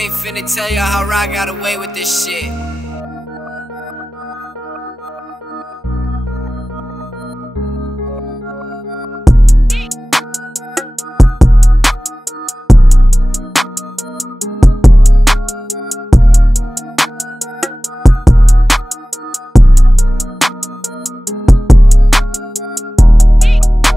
ain't finna tell y'all how I got away with this shit.